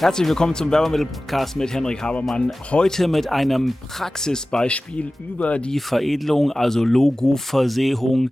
Herzlich willkommen zum Werbemittel-Podcast mit Henrik Habermann. Heute mit einem Praxisbeispiel über die Veredelung, also Logo-Versehung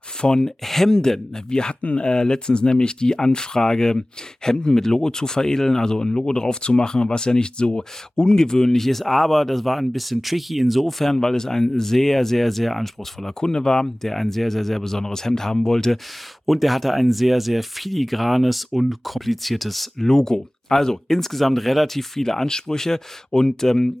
von Hemden. Wir hatten äh, letztens nämlich die Anfrage, Hemden mit Logo zu veredeln, also ein Logo drauf zu machen, was ja nicht so ungewöhnlich ist, aber das war ein bisschen tricky insofern, weil es ein sehr, sehr, sehr anspruchsvoller Kunde war, der ein sehr, sehr, sehr besonderes Hemd haben wollte und der hatte ein sehr, sehr filigranes und kompliziertes Logo. Also insgesamt relativ viele Ansprüche und ähm,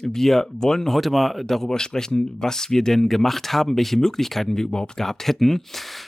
wir wollen heute mal darüber sprechen, was wir denn gemacht haben, welche Möglichkeiten wir überhaupt gehabt hätten,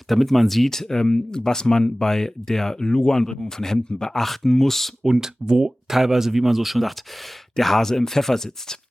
damit man sieht, ähm, was man bei der Logoanbringung von Hemden beachten muss und wo teilweise, wie man so schon sagt, der Hase im Pfeffer sitzt.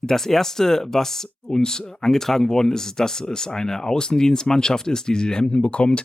Das erste, was uns angetragen worden ist, ist, dass es eine Außendienstmannschaft ist, die diese Hemden bekommt,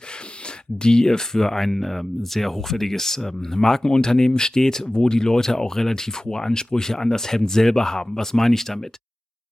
die äh, für ein ähm, sehr hochwertiges ähm, Markenunternehmen steht, wo die Leute auch relativ hohe Ansprüche an das Hemd selber haben. Was meine ich damit?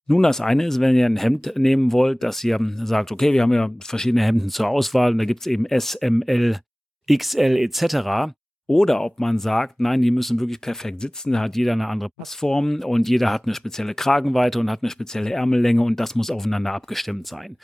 Nun, das eine ist, wenn ihr ein Hemd nehmen wollt, dass ihr sagt, okay, wir haben ja verschiedene Hemden zur Auswahl und da gibt es eben S, M, L, XL etc. Oder ob man sagt, nein, die müssen wirklich perfekt sitzen, da hat jeder eine andere Passform und jeder hat eine spezielle Kragenweite und hat eine spezielle Ärmellänge und das muss aufeinander abgestimmt sein.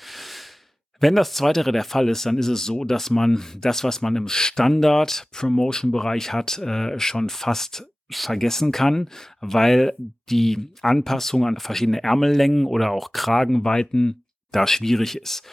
Wenn das Zweitere der Fall ist, dann ist es so, dass man das, was man im Standard-Promotion-Bereich hat, äh, schon fast vergessen kann, weil die Anpassung an verschiedene Ärmellängen oder auch Kragenweiten da schwierig ist.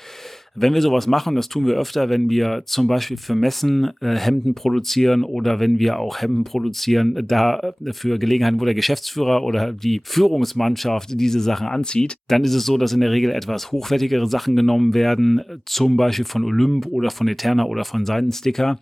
Wenn wir sowas machen, das tun wir öfter, wenn wir zum Beispiel für Messen äh, Hemden produzieren oder wenn wir auch Hemden produzieren, da äh, für Gelegenheiten, wo der Geschäftsführer oder die Führungsmannschaft diese Sachen anzieht, dann ist es so, dass in der Regel etwas hochwertigere Sachen genommen werden, zum Beispiel von Olymp oder von Eterna oder von Seitensticker,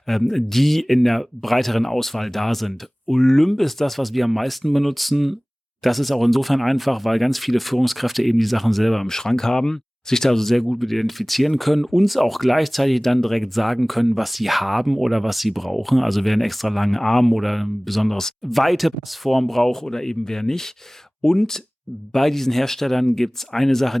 ähm, die in der breiteren Auswahl da sind. Olymp ist das, was wir am meisten benutzen. Das ist auch insofern einfach, weil ganz viele Führungskräfte eben die Sachen selber im Schrank haben sich da also sehr gut mit identifizieren können, uns auch gleichzeitig dann direkt sagen können, was sie haben oder was sie brauchen. Also wer einen extra langen Arm oder ein besonderes weite Passform braucht oder eben wer nicht. Und bei diesen Herstellern gibt es eine Sache,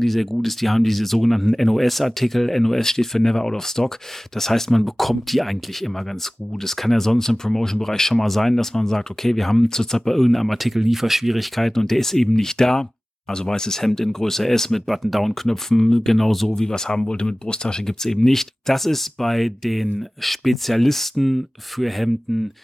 die sehr gut ist. Die haben diese sogenannten NOS-Artikel. NOS steht für Never Out of Stock. Das heißt, man bekommt die eigentlich immer ganz gut. Es kann ja sonst im Promotion-Bereich schon mal sein, dass man sagt, okay, wir haben zurzeit bei irgendeinem Artikel Lieferschwierigkeiten und der ist eben nicht da. Also weißes Hemd in Größe S mit Button-Down-Knöpfen, genau so wie was haben wollte mit Brusttasche gibt es eben nicht. Das ist bei den Spezialisten für Hemden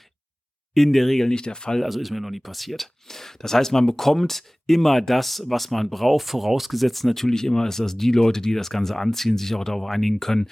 in der Regel nicht der Fall, also ist mir noch nie passiert. Das heißt, man bekommt immer das, was man braucht, vorausgesetzt natürlich immer ist, dass die Leute, die das Ganze anziehen, sich auch darauf einigen können,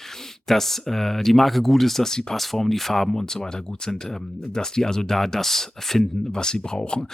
dass äh, die Marke gut ist, dass die Passformen, die Farben und so weiter gut sind, ähm, dass die also da das finden, was sie brauchen.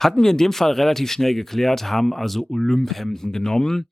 Hatten wir in dem Fall relativ schnell geklärt, haben also Olymp-Hemden genommen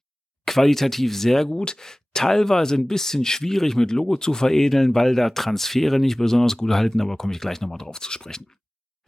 qualitativ sehr gut, teilweise ein bisschen schwierig mit Logo zu veredeln, weil da Transfere nicht besonders gut halten, aber komme ich gleich nochmal drauf zu sprechen.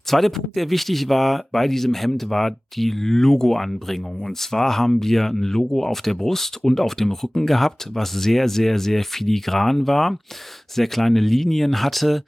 Zweiter Punkt, der wichtig war bei diesem Hemd, war die Logoanbringung. Und zwar haben wir ein Logo auf der Brust und auf dem Rücken gehabt, was sehr, sehr, sehr filigran war, sehr kleine Linien hatte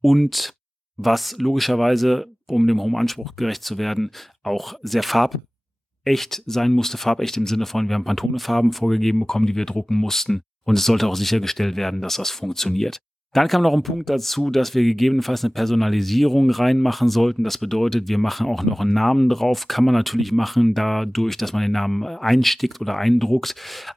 und was logischerweise, um dem hohen Anspruch gerecht zu werden, auch sehr farbecht sein musste. Farbecht im Sinne von, wir haben Pantone-Farben vorgegeben bekommen, die wir drucken mussten. Und es sollte auch sichergestellt werden, dass das funktioniert. Dann kam noch ein Punkt dazu, dass wir gegebenenfalls eine Personalisierung reinmachen sollten. Das bedeutet, wir machen auch noch einen Namen drauf. Kann man natürlich machen, dadurch, dass man den Namen einstickt oder eindruckt.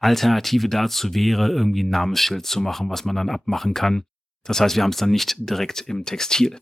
Alternative dazu wäre, irgendwie ein Namensschild zu machen, was man dann abmachen kann. Das heißt, wir haben es dann nicht direkt im Textil.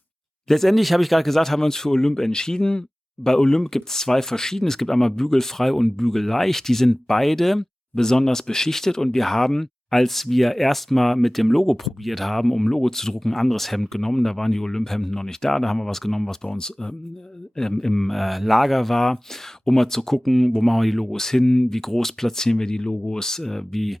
Letztendlich habe ich gerade gesagt, haben wir uns für Olymp entschieden. Bei Olymp gibt es zwei verschiedene. Es gibt einmal bügelfrei und bügelleicht. Die sind beide besonders beschichtet und wir haben als wir erstmal mit dem Logo probiert haben, um Logo zu drucken, ein anderes Hemd genommen. Da waren die Olymphemden noch nicht da. Da haben wir was genommen, was bei uns ähm, ähm, im äh, Lager war, um mal zu gucken, wo machen wir die Logos hin, wie groß platzieren wir die Logos, äh, wie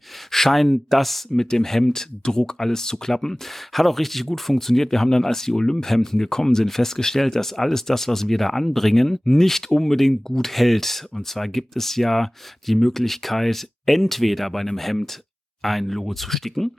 scheint das mit dem Hemddruck alles zu klappen. Hat auch richtig gut funktioniert. Wir haben dann, als die Olymphemden gekommen sind, festgestellt, dass alles das, was wir da anbringen, nicht unbedingt gut hält. Und zwar gibt es ja die Möglichkeit, entweder bei einem Hemd ein Logo zu sticken.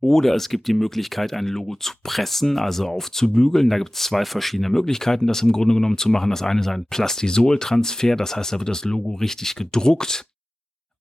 Oder es gibt die Möglichkeit, ein Logo zu pressen, also aufzubügeln. Da gibt es zwei verschiedene Möglichkeiten, das im Grunde genommen zu machen. Das eine ist ein Plastisol-Transfer, das heißt, da wird das Logo richtig gedruckt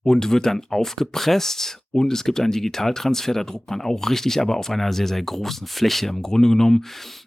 und wird dann aufgepresst. Und es gibt einen Digitaltransfer, da druckt man auch richtig, aber auf einer sehr, sehr großen Fläche. Im Grunde genommen,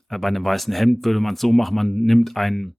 äh, bei einem weißen Hemd würde man es so machen, man nimmt ein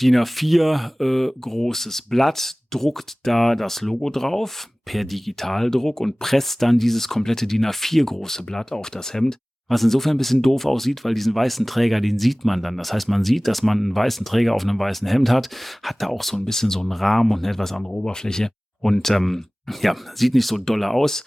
DIN A4 äh, großes Blatt, druckt da das Logo drauf per Digitaldruck und presst dann dieses komplette DIN A4 große Blatt auf das Hemd. Was insofern ein bisschen doof aussieht, weil diesen weißen Träger, den sieht man dann. Das heißt, man sieht, dass man einen weißen Träger auf einem weißen Hemd hat, hat da auch so ein bisschen so einen Rahmen und eine etwas andere Oberfläche und ähm, ja, sieht nicht so dolle aus.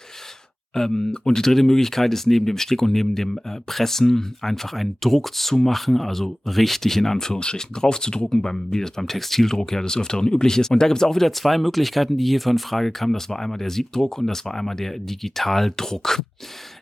Ähm, und die dritte Möglichkeit ist neben dem Stick und neben dem äh, Pressen einfach einen Druck zu machen, also richtig in Anführungsstrichen drauf zu drucken, beim, wie das beim Textildruck ja des Öfteren üblich ist. Und da gibt es auch wieder zwei Möglichkeiten, die hierfür in Frage kamen. Das war einmal der Siebdruck und das war einmal der Digitaldruck.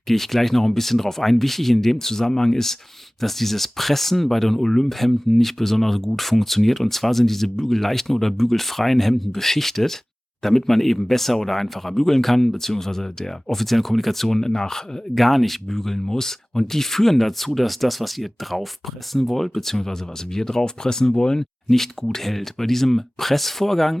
Gehe ich gleich noch ein bisschen drauf ein. Wichtig in dem Zusammenhang ist, dass dieses Pressen bei den Olymphemden nicht besonders gut funktioniert. Und zwar sind diese bügelleichten oder bügelfreien Hemden beschichtet damit man eben besser oder einfacher bügeln kann, beziehungsweise der offiziellen Kommunikation nach äh, gar nicht bügeln muss. Und die führen dazu, dass das, was ihr draufpressen wollt, beziehungsweise was wir draufpressen wollen, nicht gut hält. Bei diesem Pressvorgang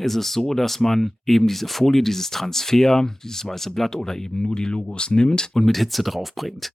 ist es so, dass man eben diese Folie, dieses Transfer, dieses weiße Blatt oder eben nur die Logos nimmt und mit Hitze draufbringt.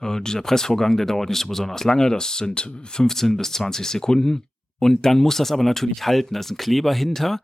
Äh, dieser Pressvorgang, der dauert nicht so besonders lange, das sind 15 bis 20 Sekunden. Und dann muss das aber natürlich halten. Da ist ein Kleber hinter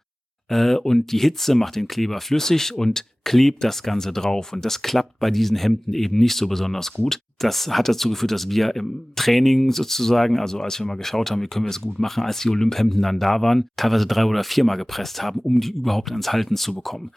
äh, und die Hitze macht den Kleber flüssig und klebt das Ganze drauf. Und das klappt bei diesen Hemden eben nicht so besonders gut. Das hat dazu geführt, dass wir im Training sozusagen, also als wir mal geschaut haben, wie können wir es gut machen, als die Olymphemden dann da waren, teilweise drei oder viermal gepresst haben, um die überhaupt ans Halten zu bekommen.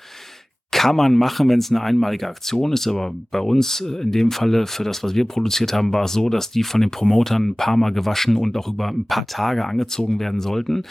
Kann man machen, wenn es eine einmalige Aktion ist, aber bei uns äh, in dem Falle für das, was wir produziert haben, war es so, dass die von den Promotern ein paar Mal gewaschen und auch über ein paar Tage angezogen werden sollten.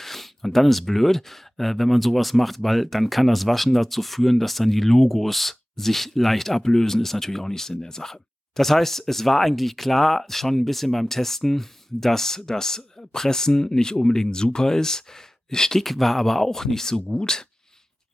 Und dann ist blöd, äh, wenn man sowas macht, weil dann kann das Waschen dazu führen, dass dann die Logos sich leicht ablösen, ist natürlich auch nicht Sinn der Sache. Das heißt, es war eigentlich klar schon ein bisschen beim Testen, dass das Pressen nicht unbedingt super ist. Stick war aber auch nicht so gut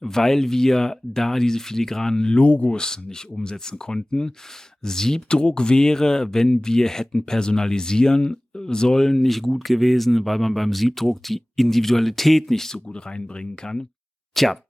weil wir da diese filigranen Logos nicht umsetzen konnten. Siebdruck wäre, wenn wir hätten personalisieren sollen, nicht gut gewesen, weil man beim Siebdruck die Individualität nicht so gut reinbringen kann. Tja,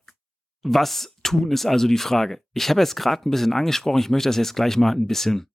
was tun ist also die Frage. Ich habe jetzt gerade ein bisschen angesprochen, ich möchte das jetzt gleich mal ein bisschen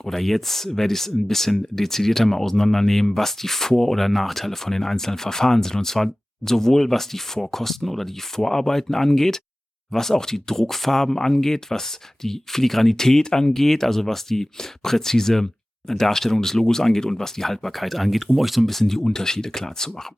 oder jetzt werde ich es ein bisschen dezidierter mal auseinandernehmen, was die Vor- oder Nachteile von den einzelnen Verfahren sind. Und zwar sowohl was die Vorkosten oder die Vorarbeiten angeht, was auch die Druckfarben angeht, was die Filigranität angeht, also was die präzise Darstellung des Logos angeht und was die Haltbarkeit angeht, um euch so ein bisschen die Unterschiede klar zu machen.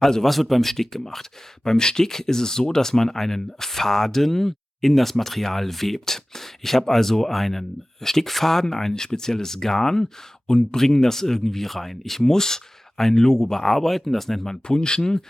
Also, was wird beim Stick gemacht? Beim Stick ist es so, dass man einen Faden in das Material webt. Ich habe also einen Stickfaden, ein spezielles Garn und bringe das irgendwie rein. Ich muss ein Logo bearbeiten, das nennt man Punchen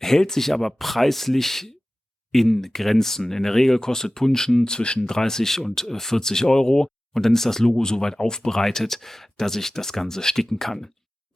hält sich aber preislich in Grenzen. In der Regel kostet Punschen zwischen 30 und 40 äh, Euro und dann ist das Logo soweit aufbereitet, dass ich das Ganze sticken kann.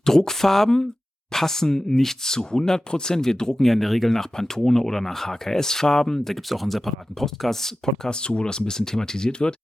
Druckfarben passen nicht zu 100 Prozent. Wir drucken ja in der Regel nach Pantone oder nach HKS-Farben. Da gibt es auch einen separaten Podcast, Podcast zu, wo das ein bisschen thematisiert wird.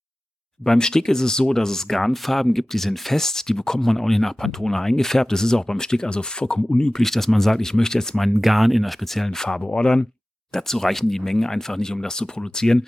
Beim Stick ist es so, dass es Garnfarben gibt, die sind fest, die bekommt man auch nicht nach Pantone eingefärbt. Das ist auch beim Stick also vollkommen unüblich, dass man sagt, ich möchte jetzt meinen Garn in einer speziellen Farbe ordern. Dazu reichen die Mengen einfach nicht, um das zu produzieren.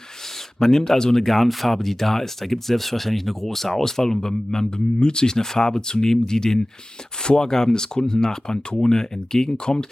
Man nimmt also eine Garnfarbe, die da ist. Da gibt es selbstverständlich eine große Auswahl und man bemüht sich, eine Farbe zu nehmen, die den Vorgaben des Kunden nach Pantone entgegenkommt,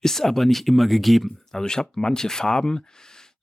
ist aber nicht immer gegeben. Also ich habe manche Farben,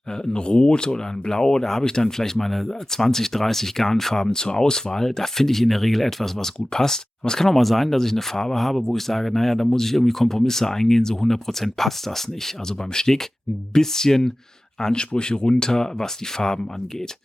ein Rot oder ein Blau, da habe ich dann vielleicht meine 20, 30 Garnfarben zur Auswahl. Da finde ich in der Regel etwas, was gut passt. Aber es kann auch mal sein, dass ich eine Farbe habe, wo ich sage, naja, da muss ich irgendwie Kompromisse eingehen, so 100% passt das nicht. Also beim Stick ein bisschen Ansprüche runter, was die Farben angeht.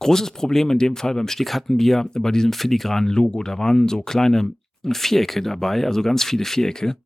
Großes Problem in dem Fall beim Stick hatten wir bei diesem filigranen Logo. Da waren so kleine Vierecke dabei, also ganz viele Vierecke.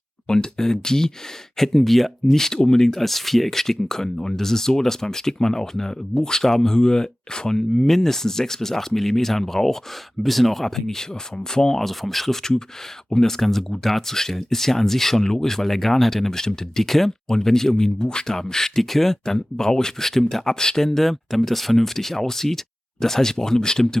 Und äh, die hätten wir nicht unbedingt als Viereck sticken können. Und es ist so, dass beim Stick man auch eine Buchstabenhöhe von mindestens sechs bis acht Millimetern braucht. Ein bisschen auch abhängig vom Fond, also vom Schrifttyp, um das Ganze gut darzustellen. Ist ja an sich schon logisch, weil der Garn hat ja eine bestimmte Dicke. Und wenn ich irgendwie einen Buchstaben sticke, dann brauche ich bestimmte Abstände, damit das vernünftig aussieht. Das heißt, ich brauche eine bestimmte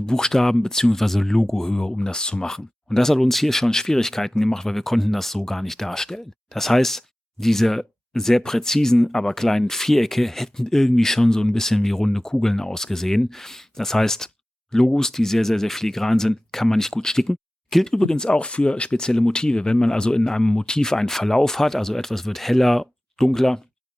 Buchstaben- bzw. Logohöhe, um das zu machen. Und das hat uns hier schon Schwierigkeiten gemacht, weil wir konnten das so gar nicht darstellen. Das heißt, diese sehr präzisen, aber kleinen Vierecke hätten irgendwie schon so ein bisschen wie runde Kugeln ausgesehen. Das heißt, Logos, die sehr, sehr, sehr filigran sind, kann man nicht gut sticken. Gilt übrigens auch für spezielle Motive. Wenn man also in einem Motiv einen Verlauf hat, also etwas wird heller, dunkler,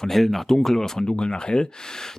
von hell nach dunkel oder von dunkel nach hell,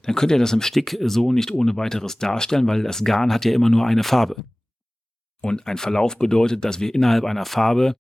dann könnt ihr das im Stick so nicht ohne weiteres darstellen, weil das Garn hat ja immer nur eine Farbe. Und ein Verlauf bedeutet, dass wir innerhalb einer Farbe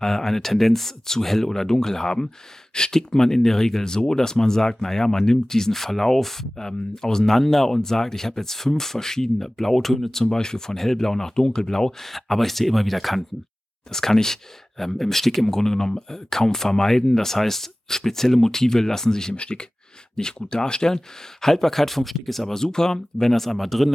äh, eine Tendenz zu hell oder dunkel haben. Stickt man in der Regel so, dass man sagt, naja, man nimmt diesen Verlauf ähm, auseinander und sagt, ich habe jetzt fünf verschiedene Blautöne, zum Beispiel von hellblau nach dunkelblau, aber ich sehe immer wieder Kanten. Das kann ich ähm, im Stick im Grunde genommen äh, kaum vermeiden. Das heißt, spezielle Motive lassen sich im Stick nicht gut darstellen. Haltbarkeit vom Stick ist aber super. Wenn das einmal drin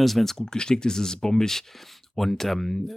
ist, wenn es gut gestickt ist, ist es bombig und ähm,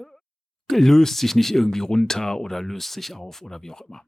löst sich nicht irgendwie runter oder löst sich auf oder wie auch immer.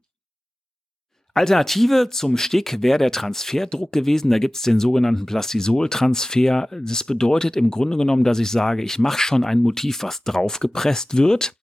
Alternative zum Stick wäre der Transferdruck gewesen. Da gibt es den sogenannten Plastisol-Transfer. Das bedeutet im Grunde genommen, dass ich sage, ich mache schon ein Motiv, was draufgepresst wird.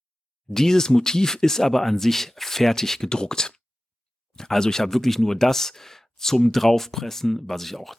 Dieses Motiv ist aber an sich fertig gedruckt. Also ich habe wirklich nur das zum Draufpressen, was ich auch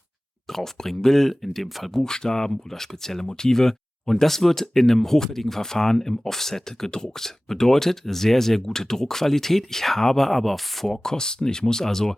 draufbringen will, in dem Fall Buchstaben oder spezielle Motive. Und das wird in einem hochwertigen Verfahren im Offset gedruckt. Bedeutet sehr, sehr gute Druckqualität. Ich habe aber Vorkosten. Ich muss also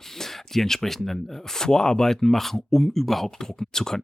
die entsprechenden äh, Vorarbeiten machen, um überhaupt drucken zu können.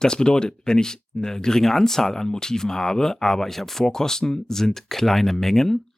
Das bedeutet, wenn ich eine geringe Anzahl an Motiven habe, aber ich habe Vorkosten, sind kleine Mengen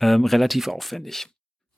ähm, relativ aufwendig.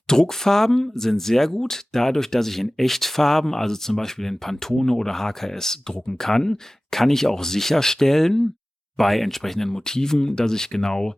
Druckfarben sind sehr gut, dadurch, dass ich in Echtfarben, also zum Beispiel in Pantone oder HKS drucken kann, kann ich auch sicherstellen, bei entsprechenden Motiven, dass ich genau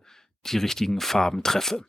die richtigen Farben treffe.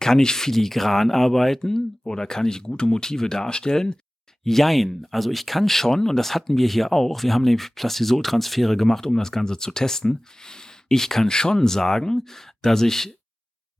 Kann ich filigran arbeiten oder kann ich gute Motive darstellen? Jein. Also ich kann schon, und das hatten wir hier auch, wir haben nämlich Plastisol-Transfere gemacht, um das Ganze zu testen. Ich kann schon sagen, dass ich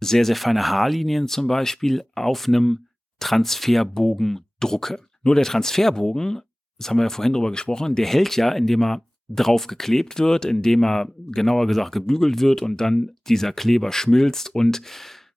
sehr, sehr feine Haarlinien zum Beispiel auf einem Transferbogen drucke. Nur der Transferbogen, das haben wir ja vorhin drüber gesprochen, der hält ja, indem er drauf geklebt wird, indem er genauer gesagt gebügelt wird und dann dieser Kleber schmilzt und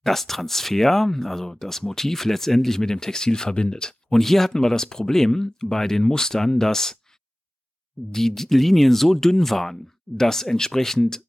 das Transfer, also das Motiv letztendlich mit dem Textil verbindet. Und hier hatten wir das Problem bei den Mustern, dass die Linien so dünn waren, dass entsprechend,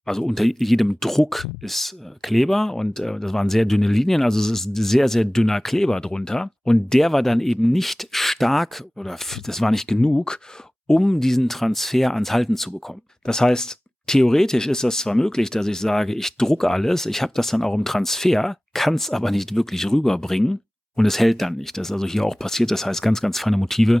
also unter jedem Druck ist äh, Kleber und äh, das waren sehr dünne Linien, also es ist sehr, sehr dünner Kleber drunter. Und der war dann eben nicht stark oder das war nicht genug, um diesen Transfer ans Halten zu bekommen. Das heißt, theoretisch ist das zwar möglich, dass ich sage, ich drucke alles, ich habe das dann auch im Transfer, kann es aber nicht wirklich rüberbringen. Und es hält dann nicht. Das ist also hier auch passiert. Das heißt, ganz, ganz feine Motive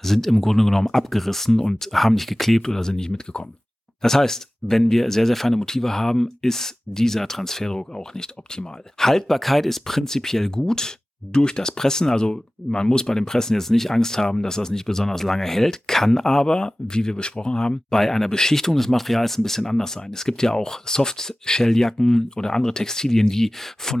sind im Grunde genommen abgerissen und haben nicht geklebt oder sind nicht mitgekommen. Das heißt, wenn wir sehr, sehr feine Motive haben, ist dieser Transferdruck auch nicht optimal. Haltbarkeit ist prinzipiell gut durch das Pressen, also man muss bei dem Pressen jetzt nicht Angst haben, dass das nicht besonders lange hält, kann aber, wie wir besprochen haben, bei einer Beschichtung des Materials ein bisschen anders sein. Es gibt ja auch Softshelljacken oder andere Textilien, die von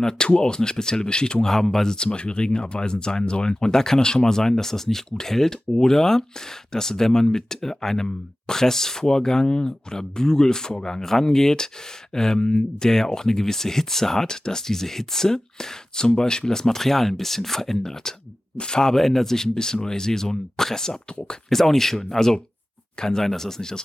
Natur aus eine spezielle Beschichtung haben, weil sie zum Beispiel regenabweisend sein sollen. Und da kann es schon mal sein, dass das nicht gut hält oder dass wenn man mit äh, einem Pressvorgang oder Bügelvorgang rangeht, ähm, der ja auch eine gewisse Hitze hat, dass diese Hitze zum Beispiel das Material ein bisschen verändert. Farbe ändert sich ein bisschen oder ich sehe so einen Pressabdruck. Ist auch nicht schön. Also kann sein, dass das nicht das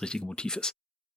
richtige Motiv ist.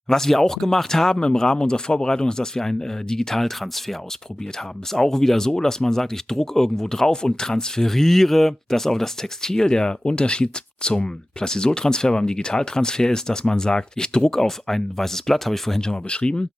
Was wir auch gemacht haben im Rahmen unserer Vorbereitung ist, dass wir einen äh, Digitaltransfer ausprobiert haben. Ist auch wieder so, dass man sagt, ich druck irgendwo drauf und transferiere das auf das Textil. Der Unterschied zum Plastisoltransfer beim Digitaltransfer ist, dass man sagt, ich druck auf ein weißes Blatt, habe ich vorhin schon mal beschrieben.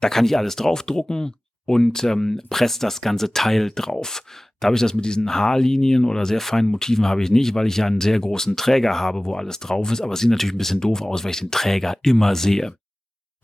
Da kann ich alles draufdrucken und ähm, presst das ganze Teil drauf. Da habe ich das mit diesen Haarlinien oder sehr feinen Motiven habe ich nicht, weil ich ja einen sehr großen Träger habe, wo alles drauf ist. Aber es sieht natürlich ein bisschen doof aus, weil ich den Träger immer sehe.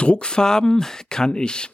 Druckfarben kann ich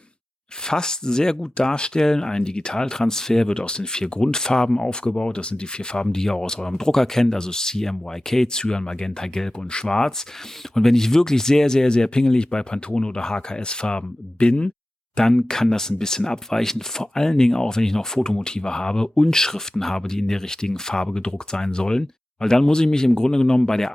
fast sehr gut darstellen. Ein Digitaltransfer wird aus den vier Grundfarben aufgebaut. Das sind die vier Farben, die ihr auch aus eurem Drucker kennt, also CMYK, Cyan, Magenta, Gelb und Schwarz. Und wenn ich wirklich sehr, sehr, sehr pingelig bei Pantone oder HKS-Farben bin, dann kann das ein bisschen abweichen. Vor allen Dingen auch, wenn ich noch Fotomotive habe und Schriften habe, die in der richtigen Farbe gedruckt sein sollen. Weil dann muss ich mich im Grunde genommen bei der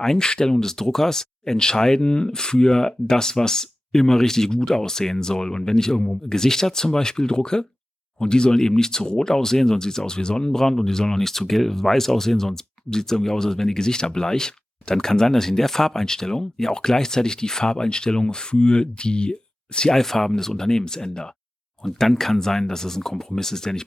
Einstellung des Druckers entscheiden für das, was immer richtig gut aussehen soll. Und wenn ich irgendwo Gesichter zum Beispiel drucke, und die sollen eben nicht zu rot aussehen, sonst sieht es aus wie Sonnenbrand und die sollen auch nicht zu weiß aussehen, sonst sieht es irgendwie aus, als wären die Gesichter bleich. Dann kann sein, dass ich in der Farbeinstellung ja auch gleichzeitig die Farbeinstellung für die CI-Farben des Unternehmens ändere. Und dann kann sein, dass es ein Kompromiss ist, der nicht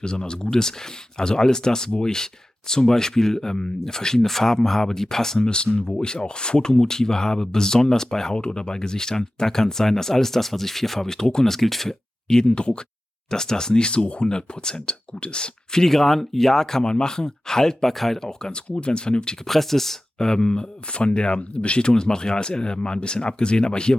besonders gut ist. Also alles das, wo ich zum Beispiel ähm, verschiedene Farben habe, die passen müssen, wo ich auch Fotomotive habe, besonders bei Haut oder bei Gesichtern. Da kann es sein, dass alles das, was ich vierfarbig drucke, und das gilt für jeden Druck, dass das nicht so 100% gut ist. Filigran, ja, kann man machen. Haltbarkeit auch ganz gut, wenn es vernünftig gepresst ist. Ähm, von der Beschichtung des Materials äh, mal ein bisschen abgesehen. Aber hier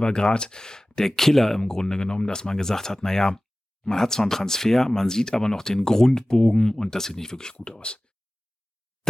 war gerade der Killer im Grunde genommen, dass man gesagt hat, naja, man hat zwar einen Transfer, man sieht aber noch den Grundbogen und das sieht nicht wirklich gut aus.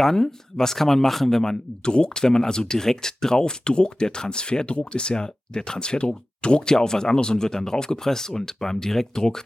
Dann, was kann man machen, wenn man druckt, wenn man also direkt drauf druckt? Der Transferdruck ist ja, der Transferdruck druckt ja auf was anderes und wird dann draufgepresst und beim Direktdruck,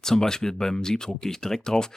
zum Beispiel beim Siebdruck gehe ich direkt drauf,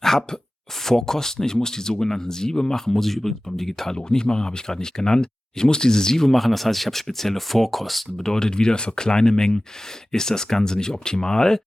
hab Vorkosten. Ich muss die sogenannten Siebe machen, muss ich übrigens beim Digitaldruck nicht machen, habe ich gerade nicht genannt. Ich muss diese Siebe machen, das heißt, ich habe spezielle Vorkosten. Bedeutet wieder, für kleine Mengen ist das Ganze nicht optimal.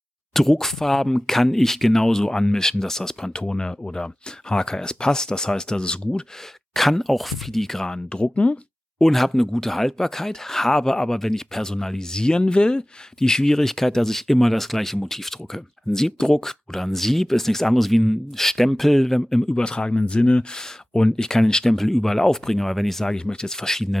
Druckfarben kann ich genauso anmischen, dass das Pantone oder HKS passt. Das heißt, das ist gut. Kann auch filigran drucken und habe eine gute Haltbarkeit, habe aber, wenn ich personalisieren will, die Schwierigkeit, dass ich immer das gleiche Motiv drucke. Ein Siebdruck oder ein Sieb ist nichts anderes wie ein Stempel im übertragenen Sinne und ich kann den Stempel überall aufbringen, aber wenn ich sage, ich möchte jetzt verschiedene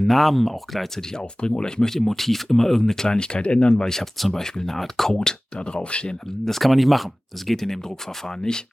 Namen auch gleichzeitig aufbringen oder ich möchte im Motiv immer irgendeine Kleinigkeit ändern, weil ich habe zum Beispiel eine Art Code da draufstehen. Das kann man nicht machen. Das geht in dem Druckverfahren nicht.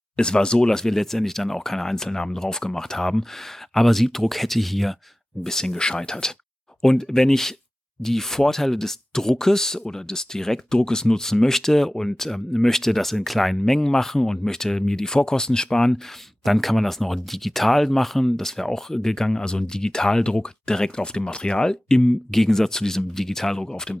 Es war so, dass wir letztendlich dann auch keine Einzelnamen drauf gemacht haben, aber Siebdruck hätte hier ein bisschen gescheitert. Und wenn ich die Vorteile des Druckes oder des Direktdruckes nutzen möchte und ähm, möchte das in kleinen Mengen machen und möchte mir die Vorkosten sparen, dann kann man das noch digital machen. Das wäre auch gegangen, also ein Digitaldruck direkt auf dem Material im Gegensatz zu diesem Digitaldruck auf dem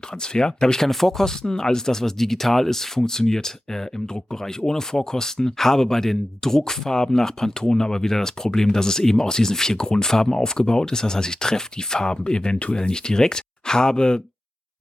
Transfer. Da habe ich keine Vorkosten. Alles das, was digital ist, funktioniert äh, im Druckbereich ohne Vorkosten. Habe bei den Druckfarben nach Pantone aber wieder das Problem, dass es eben aus diesen vier Grundfarben aufgebaut ist. Das heißt, ich treffe die Farben eventuell nicht direkt habe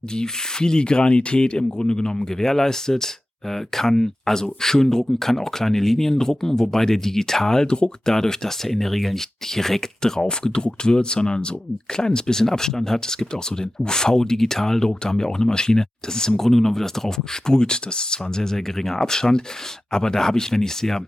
die Filigranität im Grunde genommen gewährleistet, äh, kann also schön drucken, kann auch kleine Linien drucken, wobei der Digitaldruck, dadurch, dass der in der Regel nicht direkt drauf gedruckt wird, sondern so ein kleines bisschen Abstand hat. Es gibt auch so den UV-Digitaldruck, da haben wir auch eine Maschine. Das ist im Grunde genommen wird das drauf gesprüht. Das ist zwar ein sehr, sehr geringer Abstand, aber da habe ich, wenn ich sehr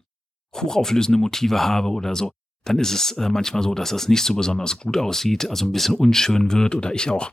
hochauflösende Motive habe oder so, dann ist es äh, manchmal so, dass das nicht so besonders gut aussieht, also ein bisschen unschön wird oder ich auch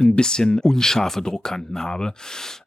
ein bisschen unscharfe Druckkanten habe.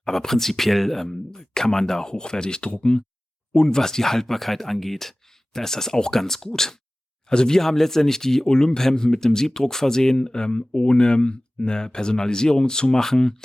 Aber prinzipiell ähm, kann man da hochwertig drucken. Und was die Haltbarkeit angeht, da ist das auch ganz gut. Also wir haben letztendlich die Olymphemden mit einem Siebdruck versehen, ähm, ohne eine Personalisierung zu machen.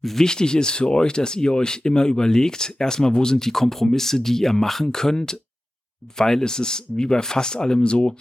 Wichtig ist für euch, dass ihr euch immer überlegt, erstmal, wo sind die Kompromisse, die ihr machen könnt, weil es ist wie bei fast allem so,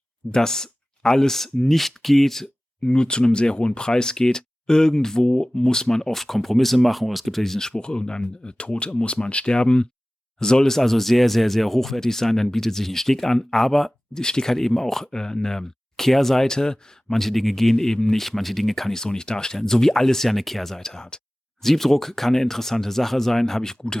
dass alles nicht geht nur zu einem sehr hohen Preis geht. Irgendwo muss man oft Kompromisse machen. Oder es gibt ja diesen Spruch, irgendein äh, Tod muss man sterben. Soll es also sehr, sehr, sehr hochwertig sein, dann bietet sich ein Stick an. Aber die Stick hat eben auch äh, eine Kehrseite. Manche Dinge gehen eben nicht, manche Dinge kann ich so nicht darstellen. So wie alles ja eine Kehrseite hat. Siebdruck kann eine interessante Sache sein, habe ich gute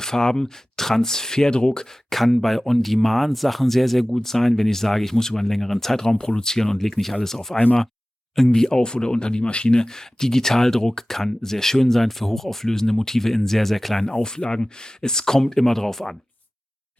Farben. Transferdruck kann bei On-Demand-Sachen sehr, sehr gut sein, wenn ich sage, ich muss über einen längeren Zeitraum produzieren und lege nicht alles auf einmal irgendwie auf oder unter die Maschine. Digitaldruck kann sehr schön sein für hochauflösende Motive in sehr, sehr kleinen Auflagen. Es kommt immer drauf an.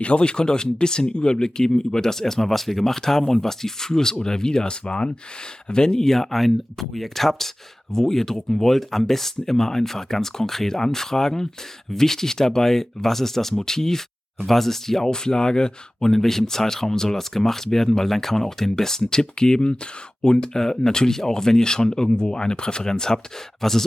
Ich hoffe, ich konnte euch ein bisschen Überblick geben über das erstmal, was wir gemacht haben und was die Fürs oder Widers waren. Wenn ihr ein Projekt habt, wo ihr drucken wollt, am besten immer einfach ganz konkret anfragen. Wichtig dabei, was ist das Motiv? Was ist die Auflage und in welchem Zeitraum soll das gemacht werden, weil dann kann man auch den besten Tipp geben. Und äh, natürlich auch, wenn ihr schon irgendwo eine Präferenz habt, was ist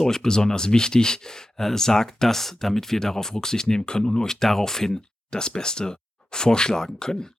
euch besonders wichtig, äh, sagt das, damit wir darauf Rücksicht nehmen können und euch daraufhin das Beste vorschlagen können.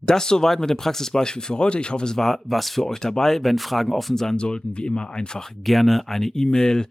Das soweit mit dem Praxisbeispiel für heute. Ich hoffe, es war was für euch dabei. Wenn Fragen offen sein sollten, wie immer einfach gerne eine E-Mail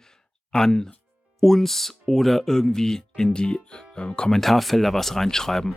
an uns oder irgendwie in die äh, Kommentarfelder was reinschreiben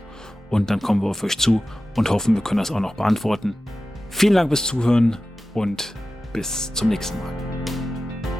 und dann kommen wir auf euch zu und hoffen, wir können das auch noch beantworten. Vielen Dank fürs Zuhören und bis zum nächsten Mal.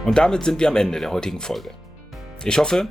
Und damit sind wir am Ende der heutigen Folge. Ich hoffe,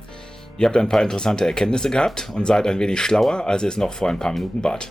ihr habt ein paar interessante Erkenntnisse gehabt und seid ein wenig schlauer, als ihr es noch vor ein paar Minuten wart.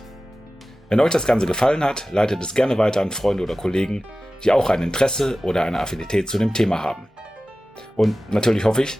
Wenn euch das Ganze gefallen hat, leitet es gerne weiter an Freunde oder Kollegen, die auch ein Interesse oder eine Affinität zu dem Thema haben. Und natürlich hoffe ich,